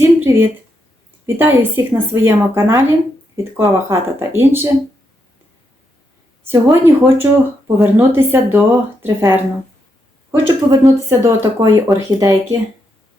Всім привіт! Вітаю всіх на своєму каналі Квіткова хата та інше. Сьогодні хочу повернутися до триферну. Хочу повернутися до такої орхідейки,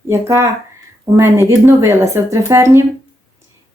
яка у мене відновилася в триферні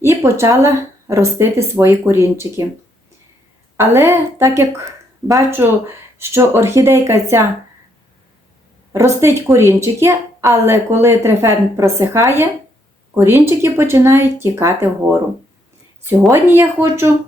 і почала ростити свої корінчики. Але так як бачу, що орхідейка ця ростить корінчики, але коли триферн просихає, корінчики починають тікати вгору. Сьогодні я хочу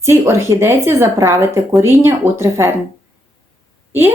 цій орхідейці заправити коріння у триферн. І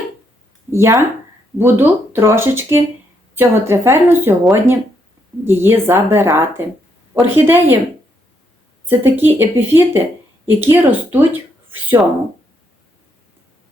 я буду трошечки цього триферну сьогодні її забирати. Орхідеї це такі епіфіти, які ростуть всьому.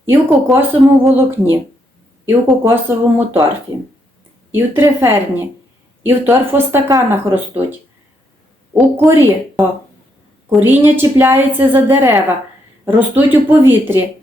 І в кокосовому волокні, і в кокосовому торфі, і в триферні, і в торфостаканах ростуть. У корі коріння чіпляються за дерева, ростуть у повітрі.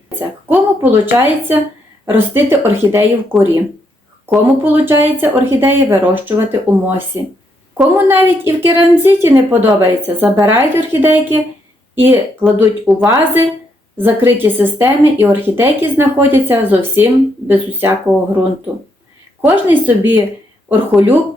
Кому виходить ростити орхідеї в корі? Кому виходить орхідеї вирощувати у мосі? Кому навіть і в керамзиті не подобається, забирають орхідейки і кладуть у вази, закриті системи, і орхідейки знаходяться зовсім без усякого ґрунту. Кожний собі орхолюб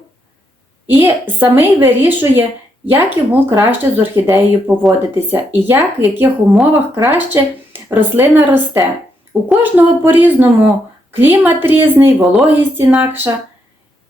і самий вирішує, як йому краще з орхідеєю поводитися, і як, в яких умовах краще рослина росте. У кожного по-різному клімат різний, вологість інакша.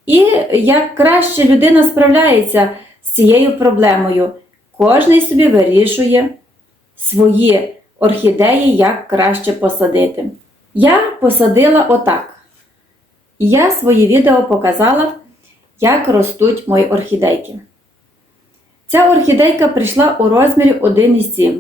І як краще людина справляється з цією проблемою, кожний собі вирішує свої орхідеї, як краще посадити. Я посадила отак. Я свої відео показала, як ростуть мої орхідейки. Ця орхідейка прийшла у розмірі 1,7.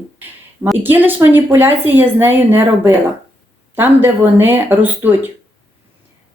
Які лише маніпуляції я з нею не робила. Там, де вони ростуть.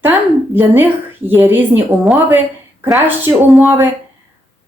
Там для них є різні умови, кращі умови.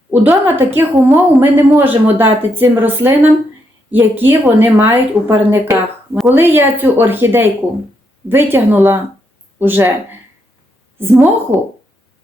Удома таких умов ми не можемо дати цим рослинам, які вони мають у парниках. Коли я цю орхідейку витягнула уже з моху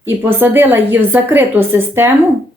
і посадила її в закриту систему,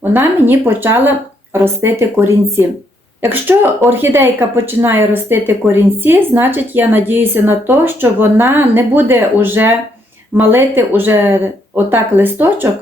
вона мені почала ростити корінці. Якщо орхідейка починає ростити корінці, значить я надіюся на те, що вона не буде уже малити уже отак листочок,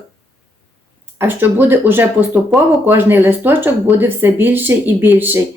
а що буде уже поступово кожний листочок буде все більший і більший.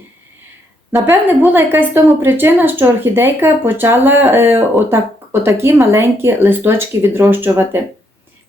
Напевне, була якась тому причина, що орхідейка почала е, отак, отакі маленькі листочки відрощувати.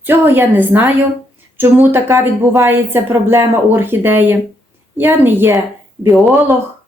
Цього я не знаю, чому така відбувається проблема у орхідеї. Я не є біолог,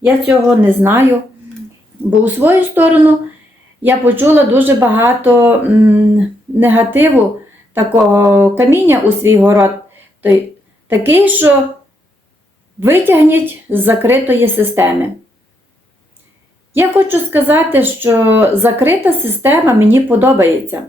я цього не знаю. Бо у свою сторону я почула дуже багато негативу такого каміння у свій город. Той, такий, що витягніть з закритої системи. Я хочу сказати, що закрита система мені подобається.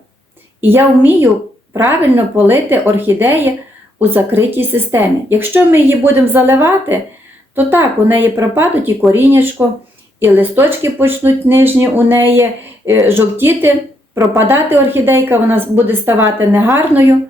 І я вмію правильно полити орхідеї у закритій системі. Якщо ми її будемо заливати, то так, у неї пропадуть і корінечко, і листочки почнуть нижні у неї е, жовтіти, пропадати орхідейка, вона буде ставати негарною.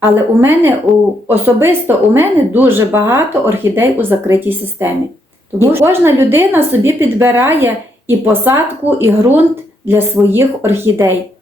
Але у мене у, особисто у мене дуже багато орхідей у закритій системі. Тому і кожна людина собі підбирає і посадку, і ґрунт для своїх орхідей,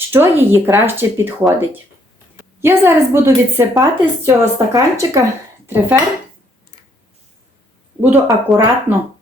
що їй краще підходить. Я зараз буду відсипати з цього стаканчика трифер. Буду акуратно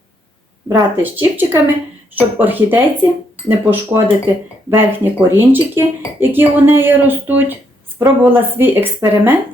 брати щіпчиками, щоб орхідейці не пошкодити верхні корінчики, які у неї ростуть. Спробувала свій експеримент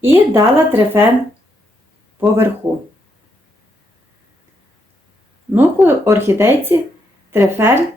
і дала трефен поверху. Ну, орхідейці трефер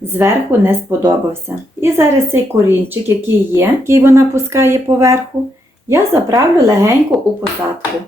зверху не сподобався. І зараз цей корінчик, який є, який вона пускає поверху, я заправлю легенько у посадку.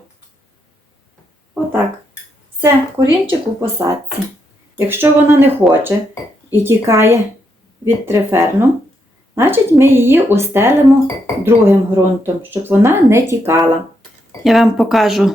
Отак. Все, корінчик у посадці. Якщо вона не хоче і тікає від треферну, значить ми її устелимо другим ґрунтом, щоб вона не тікала. Я вам покажу,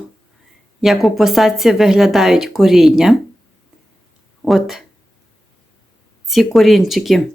як у посадці виглядають коріння. От ці корінчики,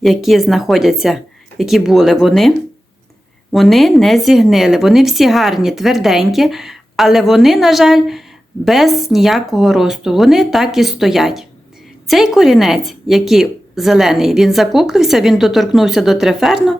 які знаходяться, які були вони, вони не зігнили. Вони всі гарні, тверденькі, але вони, на жаль, без ніякого росту. Вони так і стоять. Цей корінець, який зелений, він закуклився, він доторкнувся до треферну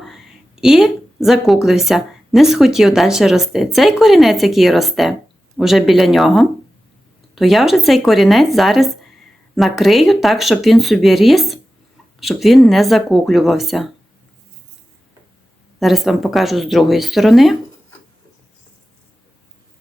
і закуклився. Не схотів далі рости. Цей корінець, який росте вже біля нього, то я вже цей корінець зараз накрию так, щоб він собі ріс, щоб він не закуклювався. Зараз вам покажу з другої сторони.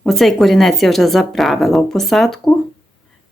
Оцей корінець я вже заправила в посадку.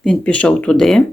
Він пішов туди.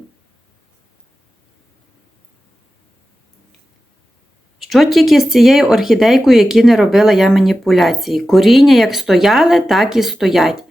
Що тільки з цією орхідейкою, які не робила я маніпуляції. Коріння як стояли, так і стоять.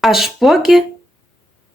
Аж поки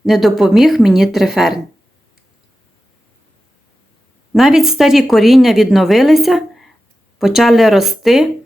не допоміг мені триферн. Навіть старі коріння відновилися, почали рости,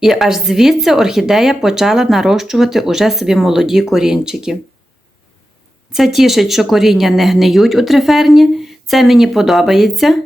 і аж звідси орхідея почала нарощувати уже собі молоді корінчики. Це тішить, що коріння не гниють у триферні. Це мені подобається.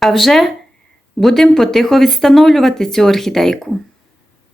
А вже будемо потихо відстановлювати цю орхідейку.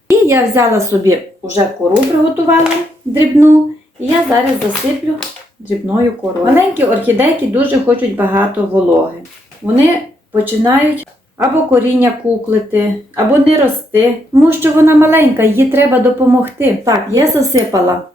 І я взяла собі вже кору приготувала дрібну, і я зараз засиплю дрібною корою. Маленькі орхідейки дуже хочуть багато вологи. Вони починають або коріння куклити, або не рости, тому що вона маленька, їй треба допомогти. Так, я засипала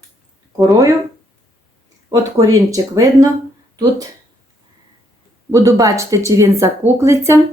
корою. От корінчик видно. Тут буду бачити, чи він закуклиться.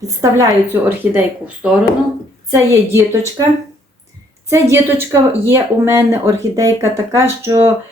Підставляю цю орхідейку в сторону. Це є діточка. Ця діточка є у мене орхідейка така, що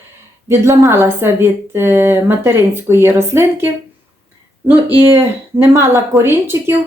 відламалася від е, материнської рослинки. Ну і не мала корінчиків.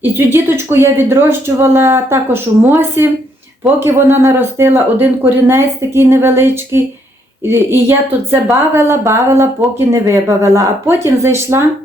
І цю діточку я відрощувала також у мосі, поки вона наростила один корінець такий невеличкий. І, я тут це бавила, бавила, поки не вибавила. А потім зайшла,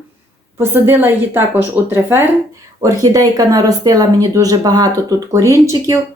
посадила її також у триферн. Орхідейка наростила мені дуже багато тут корінчиків.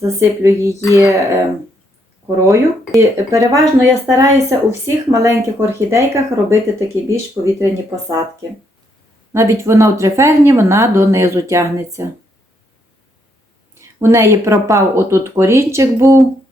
Засиплю її е, корою. І переважно я стараюся у всіх маленьких орхідейках робити такі більш повітряні посадки. Навіть вона у триферні, вона донизу тягнеться. У неї пропав отут корінчик був,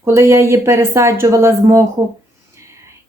коли я її пересаджувала з моху.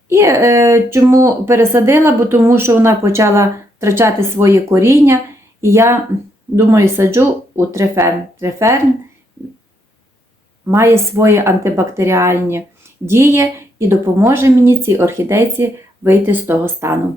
І е, чому пересадила? Бо тому що вона почала втрачати своє коріння. І я думаю, саджу у триферн. Триферн має свої антибактеріальні дії і допоможе мені цій орхідейці вийти з того стану.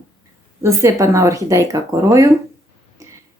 Засипана орхідейка корою.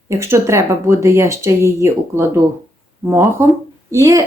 Якщо треба буде, я ще її укладу мохом. І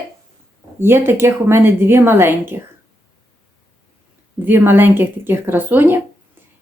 є таких у мене дві маленьких. Дві маленьких таких красуні,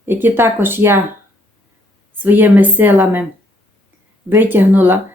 які також я своїми силами витягнула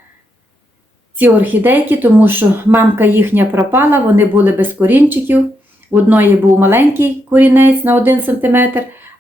ці орхідейки, тому що мамка їхня пропала, вони були без корінчиків. У одної був маленький корінець на 1 см,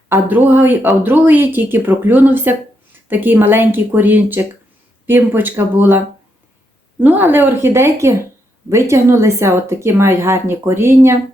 а, а в другої тільки проклюнувся такий маленький корінчик, пімпочка була. Ну, але орхідейки витягнулися, от такі мають гарні коріння.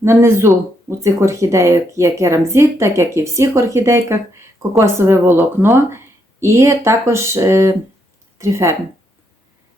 Нанизу у цих орхідейок є керамзит, так як і в всіх орхідейках, кокосове волокно і також е, триферн.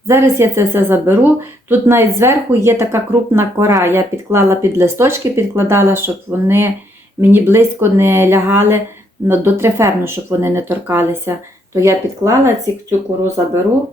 Зараз я це все заберу. Тут навіть зверху є така крупна кора. Я підклала під листочки, підкладала, щоб вони мені близько не лягали до триферну, щоб вони не торкалися. То я підклала ці, цю кору заберу.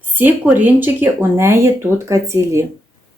Всі корінчики у неї тут цілі.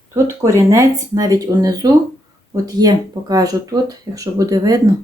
Тут корінець навіть унизу, от є, покажу тут, якщо буде видно.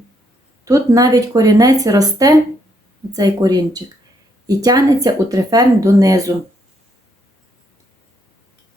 Тут навіть корінець росте, цей корінчик, і тягнеться у триферн донизу.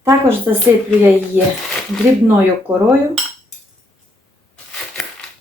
Також засиплю я її дрібною корою.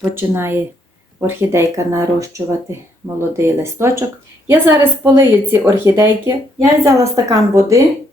Починає орхідейка нарощувати молодий листочок. Я зараз полию ці орхідейки. Я взяла стакан води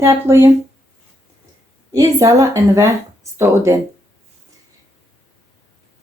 теплої і взяла НВ-101.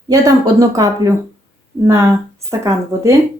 Я дам одну каплю на стакан води.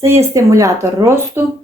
Це є стимулятор росту.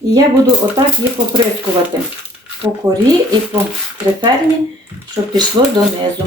І я буду отак їх поприскувати по корі і по триферні, щоб пішло донизу.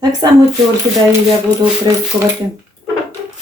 Так само цю орхідею я буду оприскувати.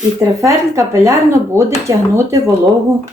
І триферн капелярно буде тягнути вологу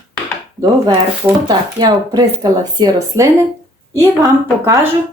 доверху. Отак, я оприскала всі рослини і вам покажу,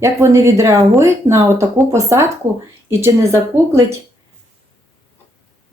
як вони відреагують на отаку посадку і чи не закуклить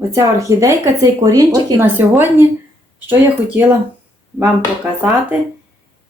оця орхідейка, цей корінчик. І на сьогодні, що я хотіла вам показати,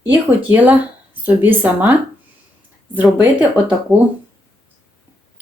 і хотіла собі сама зробити отаку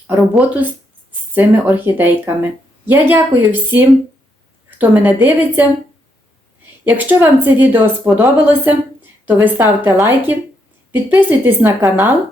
роботу з, цими орхідейками. Я дякую всім, хто мене дивиться. Якщо вам це відео сподобалося, то ви ставте лайки, підписуйтесь на канал,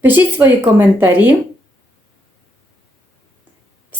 пишіть свої коментарі.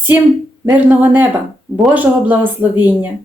Всім мирного неба, Божого благословіння.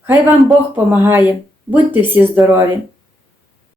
Хай вам Бог помагає, будьте всі здорові!